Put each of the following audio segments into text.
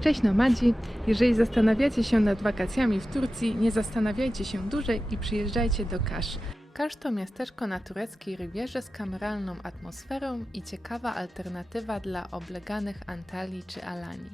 Cześć nomadzi! Jeżeli zastanawiacie się nad wakacjami w Turcji, nie zastanawiajcie się dłużej i przyjeżdżajcie do Kasz. Kasz to miasteczko na tureckiej rywierze z kameralną atmosferą i ciekawa alternatywa dla obleganych Antalii czy Alanii.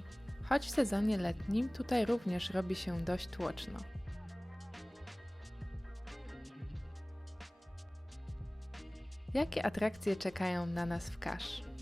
Choć w sezonie letnim tutaj również robi się dość tłoczno. Jakie atrakcje czekają na nas w Kasz?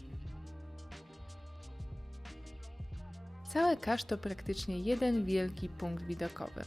Cały Kasz to praktycznie jeden wielki punkt widokowy.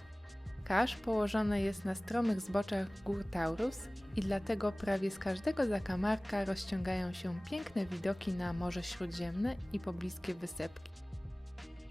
Kasz położony jest na stromych zboczach gór Taurus i dlatego prawie z każdego zakamarka rozciągają się piękne widoki na Morze Śródziemne i pobliskie wysepki.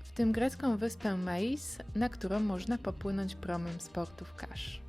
W tym grecką wyspę Mais, na którą można popłynąć promem z portów Kasz.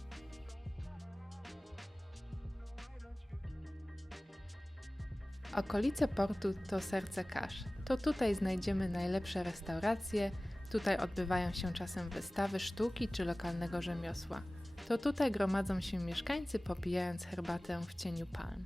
Okolice portu to serce Kasz. To tutaj znajdziemy najlepsze restauracje, tutaj odbywają się czasem wystawy sztuki czy lokalnego rzemiosła. To tutaj gromadzą się mieszkańcy popijając herbatę w cieniu palm.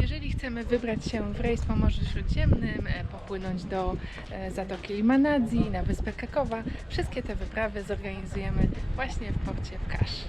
Jeżeli chcemy wybrać się w rejs po Morzu Śródziemnym, e, popłynąć do e, Zatoki Limanadzi, na wyspę Kakowa, wszystkie te wyprawy zorganizujemy właśnie w porcie w Kasz.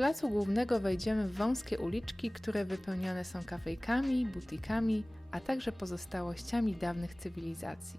Placu głównego wejdziemy w wąskie uliczki, które wypełnione są kafejkami, butikami, a także pozostałościami dawnych cywilizacji.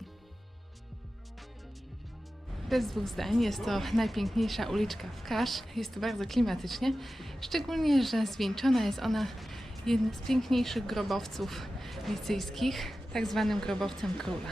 Bez dwóch zdań jest to najpiękniejsza uliczka w Kasz. Jest tu bardzo klimatycznie, szczególnie, że zwieńczona jest ona jednym z piękniejszych grobowców licyjskich, tak zwanym grobowcem króla.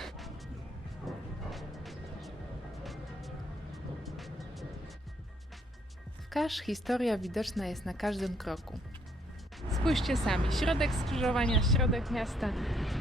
Kasz historia widoczna jest na każdym kroku. Spójrzcie sami, środek skrzyżowania, środek miasta,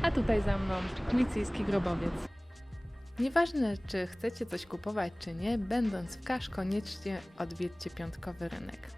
a tutaj za mną licyjski grobowiec. Nieważne, czy chcecie coś kupować, czy nie, będąc w Kasz, koniecznie odwiedźcie piątkowy rynek.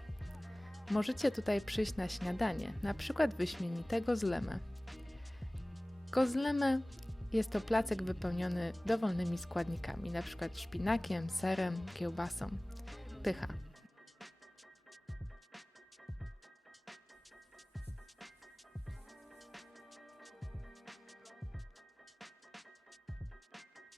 Możecie tutaj przyjść na śniadanie, na przykład wyśmienitego zlemę. Kozleme jest to placek wypełniony dowolnymi składnikami, przykład szpinakiem, serem, kiełbasą. Pycha.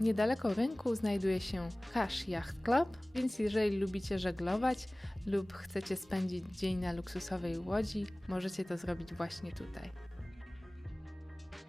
Niedaleko rynku znajduje się Cash Yacht Club, więc jeżeli lubicie żeglować lub chcecie spędzić dzień na luksusowej łodzi, możecie to zrobić właśnie tutaj.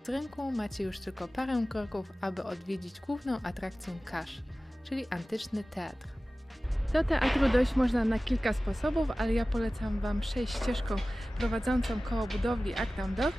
Z rynku macie już tylko parę kroków, aby odwiedzić główną atrakcję Cash, czyli antyczny teatr. Do teatru dojść można na kilka sposobów, ale ja polecam Wam przejść ścieżką prowadzącą koło budowli Akdamdor.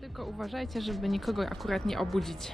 Tylko uważajcie, żeby nikogo akurat nie obudzić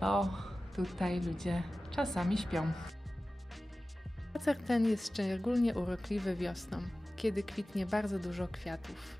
bo tutaj ludzie czasami śpią. Spacer ten jest szczególnie urokliwy wiosną, kiedy kwitnie bardzo dużo kwiatów.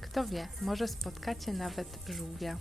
Kto wie, może spotkacie nawet żółwia.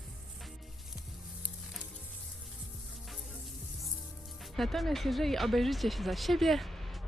Natomiast jeżeli obejrzycie się za siebie,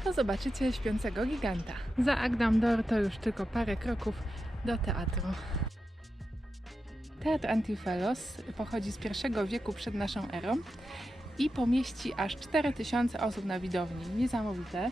to zobaczycie śpiącego giganta. Za Agdamdor to już tylko parę kroków do teatru. Teatr Antifelos pochodzi z I wieku przed naszą erą i pomieści aż 4000 osób na widowni. Niesamowite.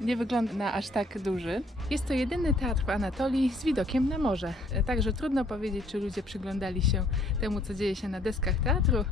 Nie wygląda na aż tak duży. Jest to jedyny teatr w Anatolii z widokiem na morze. Także trudno powiedzieć, czy ludzie przyglądali się temu, co dzieje się na deskach teatru,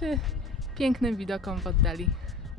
czy pięknym widokom w oddali.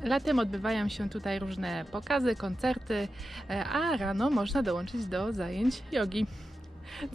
Latem odbywają się tutaj różne pokazy, koncerty, a rano można dołączyć do zajęć jogi.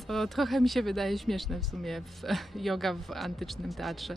Co trochę mi się wydaje śmieszne w sumie w yoga w antycznym teatrze.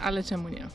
Ale czemu nie?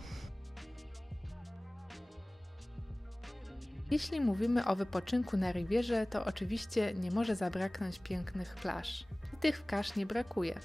Jeśli mówimy o wypoczynku na rywierze, to oczywiście nie może zabraknąć pięknych plaż. I tych w Kasz nie brakuje.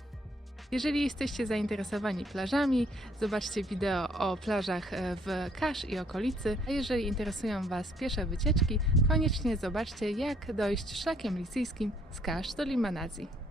Jeżeli jesteście zainteresowani plażami, zobaczcie wideo o plażach e, w Kasz i okolicy, a jeżeli interesują Was piesze wycieczki, koniecznie zobaczcie jak dojść szlakiem licyjskim z Kasz do Limanazji.